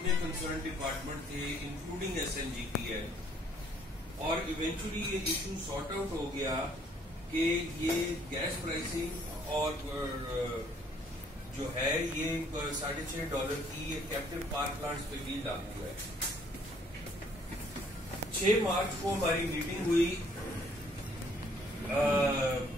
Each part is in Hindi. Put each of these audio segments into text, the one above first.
जितने कंसर्न डिपार्टमेंट थे इंक्लूडिंग एस और इवेंचुअली ये इशू सॉर्ट आउट हो गया कि ये गैस प्राइसिंग और जो है, ये साढ़े छह डॉलर की ये कैप्टिव पावर प्लांट्स पे डील लागू है। छह मार्च को हमारी मीटिंग हुई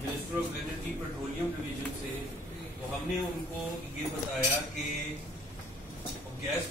minister of energy petroleum division से। तो हमने उनको ये बताया कि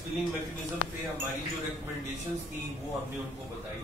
गैस बिलिंग मैकेनिज्म पे हमारी जो रिकमेंडेशन थी, वो हमने उनको बताई।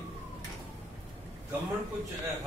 गवर्नमेंट को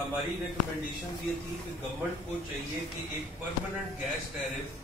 हमारी रिकमेंडेशन ये थी कि गवर्नमेंट को चाहिए कि एक परमानेंट गैस टैरिफ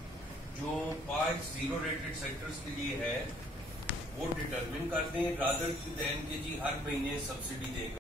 जो पाँच ज़ीरो रेटेड सेक्टर्स के लिए है, वो डिटरमिन कर दें रादर देन के जी हर महीने सब्सिडी देगा।